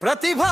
ಪ್ರತಿಭಾ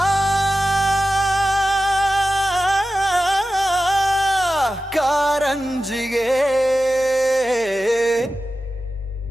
ಕಾರಂಜಿಗೆ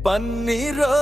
ಬನ್ನಿರೋ.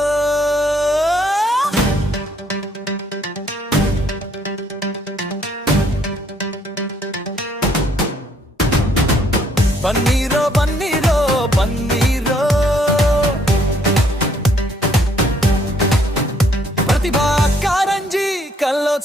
ಬನ್ನಿರೋ ಬನ್ನಿರೋ ಬನ್ನಿರೋ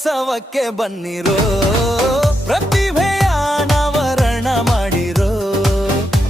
ಕಲ್ಲೋತ್ಸವಕ್ಕೆ ಬನ್ನಿರೋ, ಪ್ರತಿಭೆಯ ಅನಾವರಣ ಮಾಡಿರೋ,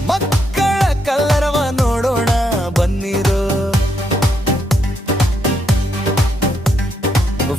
ಮಕ್ಕಳ ಕಲ್ಲರವ ನೋಡೋಣ ಬನ್ನಿರೋ.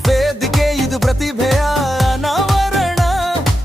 ವೇದಿಕೆ ಇದು ಪ್ರತಿಭೆಯ ಅನಾವರಣ,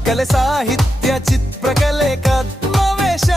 ಕಲೆ ಸಾಹಿತ್ಯ, ಚಿತ್ರಕಲೆ ಕದ್ಮವೇಶ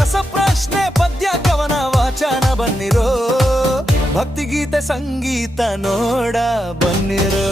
ರಸಪ್ರಶ್ನೆ, ಪದ್ಯ, ಕವನ, ವಾಚನ ಬನ್ನಿರೋ, ಭಕ್ತಿಗೀತೆ, ಸಂಗೀತ ನೋಡ ಬನ್ನಿರೋ.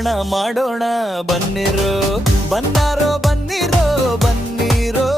ನಿರ್ಮಾಣ ಮಾಡೋಣ, ಬನ್ನಿರೋ, ಬನ್ನಾರೋ, ಬನ್ನಿರೋ ಬನ್ನಿರೋ.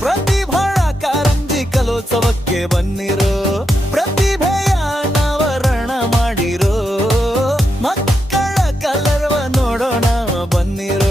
ಪ್ರತಿಭಾಳ ಕಾರಂಜಿ ಕಲೋತ್ಸವಕ್ಕೆ ಬನ್ನಿರೋ, ಪ್ರತಿಭೆಯ ಅನಾವರಣ ಮಾಡಿರೋ. ಮಕ್ಕಳ ಕಲರವ ನೋಡೋಣ, ಬನ್ನಿರೋ.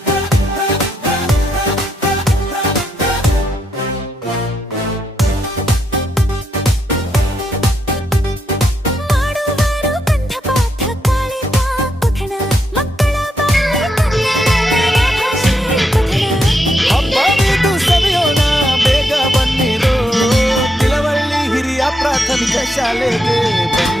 baby.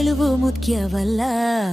ಗೆಲುವು ಮುಖ್ಯವಲ್ಲ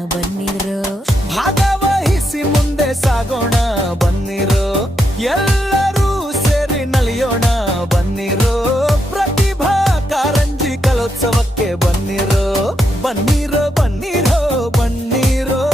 ಬನ್ನಿರೋ. ಭಾಗವಹಿಸಿ ಮುಂದೆ ಸಾಗೋಣ ಬನ್ನಿರೋ. ಎಲ್ಲರೂ ಸೇರಿ ನಲಿಯೋಣ ಬನ್ನಿರೋ. ಪ್ರತಿಭಾ ಕಾರಂಜಿ ಕಲೋತ್ಸವಕ್ಕೆ ಬನ್ನಿರೋ. ಬನ್ನಿರೋ ಬನ್ನಿರೋ ಬನ್ನಿರೋ.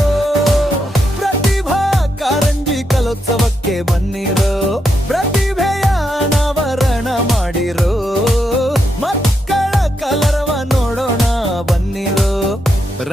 ಪ್ರತಿಭಾ ಕಾರಂಜಿ ಕಲೋತ್ಸವಕ್ಕೆ ಬನ್ನಿರೋ.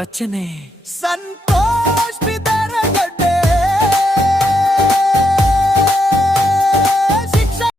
రచనే. సంతో